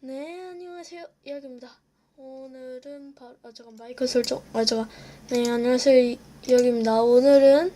네, 안녕하세요. 이야기입니다. 오늘은 바로, 아, 잠깐, 마이크 설정. 아, 잠깐. 네, 안녕하세요. 이- 이야기입니다. 오늘은,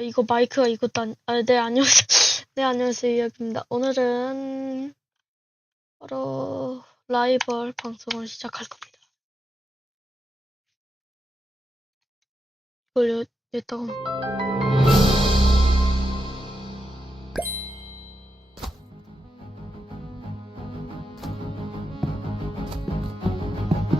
이거 마이크가 이것도 안, 아, 네, 안녕하세요. 네, 안녕하세요. 이야기입니다. 오늘은, 바로, 라이벌 방송을 시작할 겁니다. 이걸 여, 여기다가,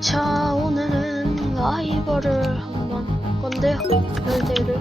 자, 오늘은 라이벌을 한번 할 건데요. 별대를.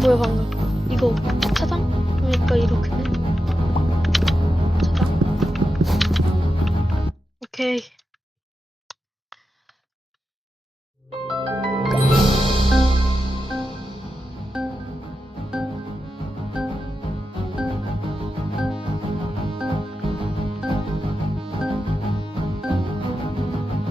뭐야, 방금. 이거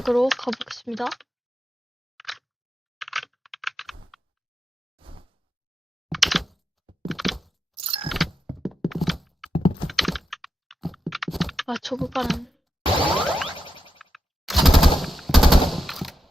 이 덱으로 가보겠습니다. 아 저거 까는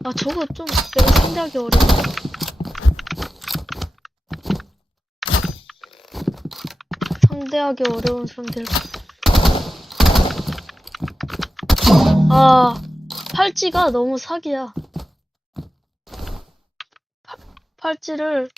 아 저거 좀 내가 상대하기 어려워. 상대하기 어려운 상대를. 아, 팔찌가 너무 사기야. 팔, 팔찌를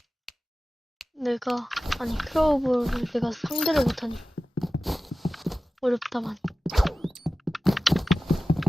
내가, 아니, 크로우볼을 내가 상대를 못하니. 어렵다만.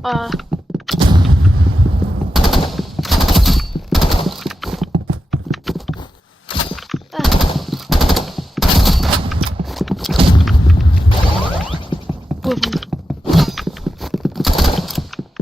아. 아. 뭐야, 방금.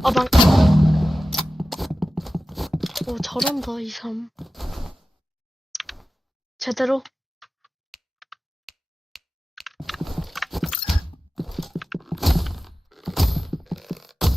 아, 망. 오, 잘한다, 이 사람. 제대로.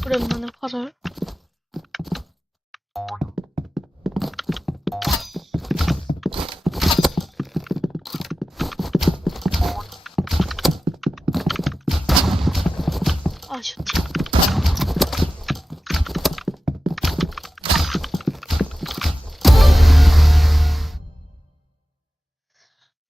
오랜만에 활을.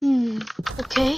음, 오케이.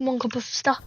한번 가봅시다.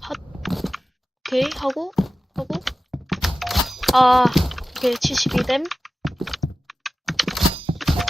핫, 오케이, 하고, 하고. 아, 오케이, 72댐.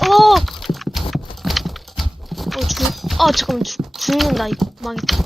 어! 어, 죽, 아, 잠깐만, 죽, 죽는다, 이거. 망했다.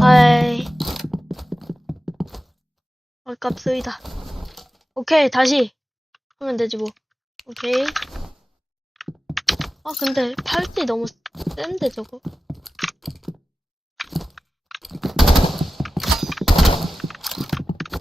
아이. 아깝소이다. 오케이, 다시. 하면 되지, 뭐. 오케이. 아, 근데 팔찌 너무 센데, 저거.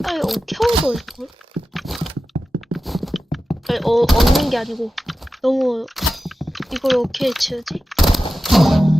아니, 어, 켜도 이걸? 아니, 어, 얻는 게 아니고, 너무, 이걸 어떻게 치우지?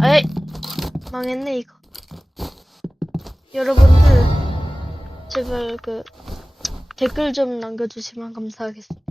에이! 망했네, 이거. 여러분들, 제발 그, 댓글 좀 남겨주시면 감사하겠습니다.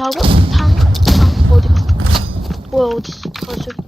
라고? 탕? 탕? 어디 갔어? 뭐야, 어딨어? 아, 저기.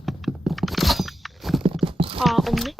아, 없네?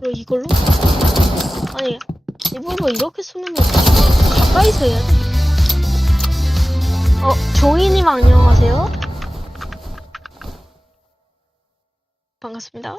왜 이걸로? 아니, 리볼버 이렇게 쓰면 가까이서 해야 돼. 어, 종이님 안녕하세요? 반갑습니다.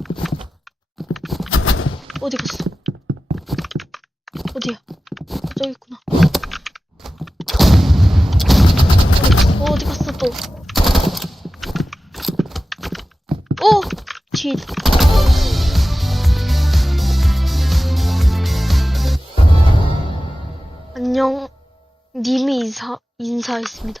님이 인사, 인사했습니다.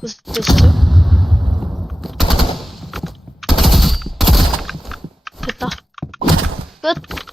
무슨 뜻이죠? 됐다. 끝!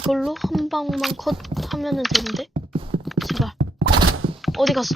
이걸로 한 방만 컷 하면은 되는데? 제발. 어디 갔어?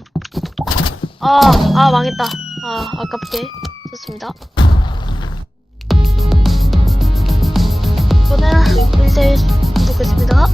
아, 아, 망했다. 아, 아깝게. 좋습니다. 이번에는 1대1 보겠습니다.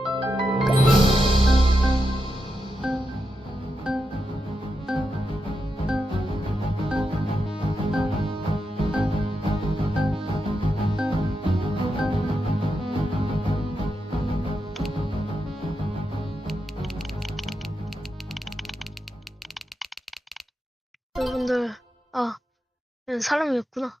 사람이었구나.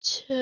자,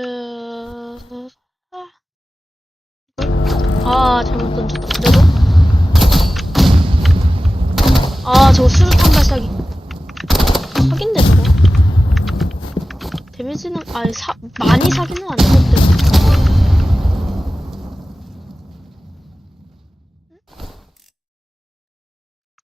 아, 잘못 던졌다. 그래도? 아, 저거 수류탄 발사기. 사기인데, 저거. 데미지는, 아니, 사, 많이 사기는 아니는데.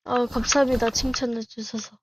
아, 감사합니다. 칭찬해 주셔서.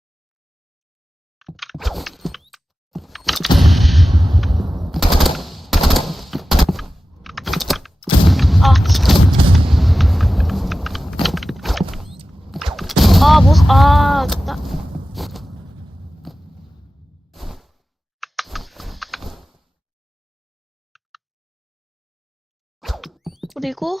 그리고,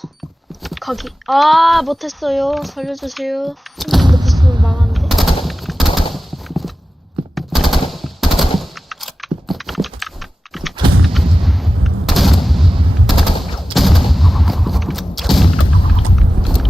가기. 아, 못했어요. 살려주세요. 음, 못했으면 망하는데.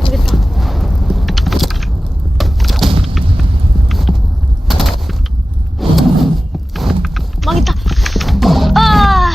모르겠다. 망했다. 아,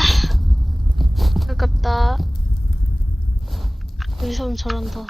아깝다. 잘한다.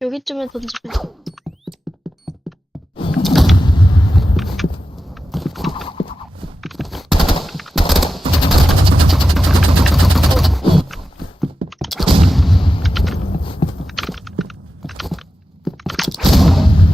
여기쯤에 던지면.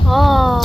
아,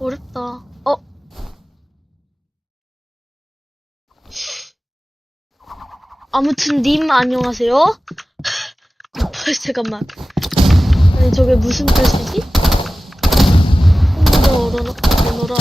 어렵다. 어? 아무튼 님 안녕하세요. 잠깐만. 아니 저게 무슨 뜻이지? 얼어라. 얼어라.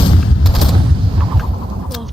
와.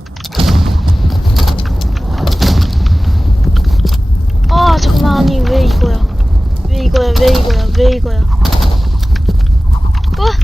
아 잠깐만 아니 왜 이거야? 왜 이거야? 왜 이거야? 왜 이거야? 와.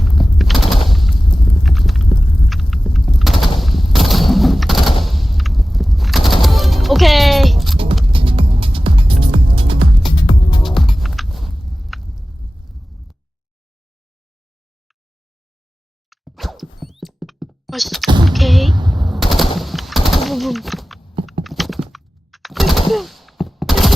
오케이.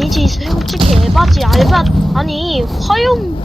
아니지. 솔직히 에바지 알바 아니 화염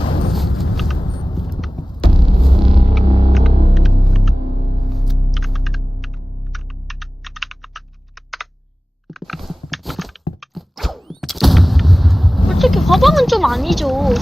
솔직히 화방은 좀 아니죠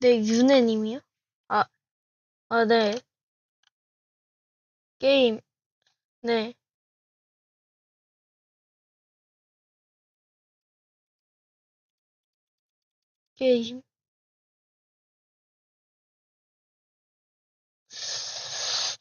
네, 윤혜님이요? 아, 아, 네. 게임, 네. 게임.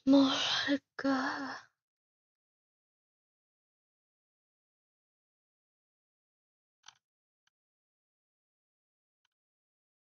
뭘 할까?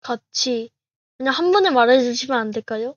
같이. 그냥 한 번에 말해주시면 안 될까요?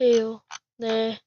해요. 네.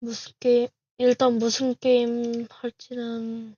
무슨 게임, 일단 무슨 게임 할지는,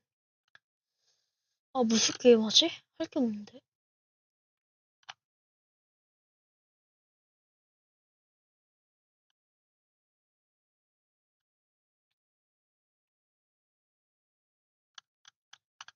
아, 무슨 게임 하지? 할 게 없는데.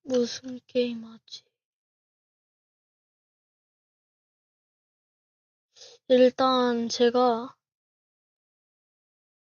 무슨 게임 하지? 일단 제가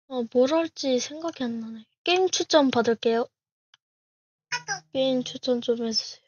어, 뭘 할지 생각이 안 나네. 게임 추천 받을게요. 게임 추천 좀 해주세요.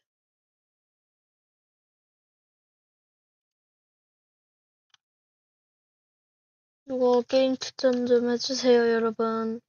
이거 게임 추천 좀 해주세요, 여러분.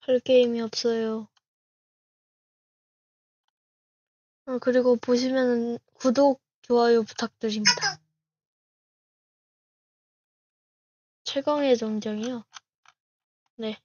할 게임이 없어요. 아, 그리고 보시면은 구독, 좋아요 부탁드립니다. 최강의 정장이요? 네.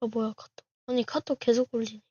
아, 뭐야, 카톡. 아니, 카톡 계속 올리네.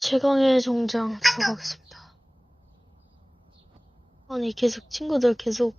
최강의 정장 들어가겠습니다. 아니, 계속 친구들 계속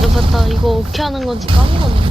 이거 봤다. 이거 어떻게 하는 건지 까먹었네.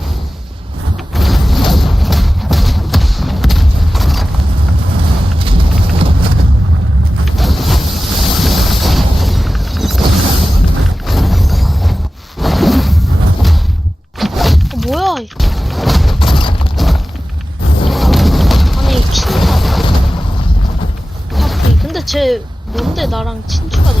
나랑 친추가 돼?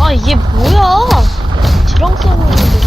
아, 이게 뭐야? 지랑 써고 있는데.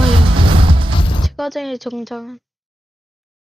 아유, 최가쟁의 정장은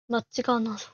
낫지가 않아서.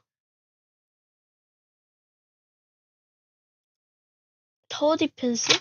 타워 디펜스?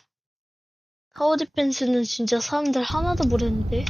타워 디펜스는 진짜 사람들 하나도 모르는데.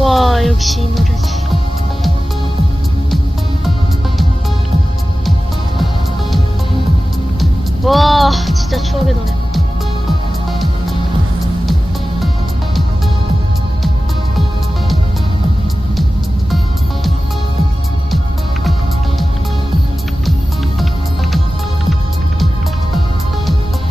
와 역시 이 노래지 와 진짜 추억의 노래.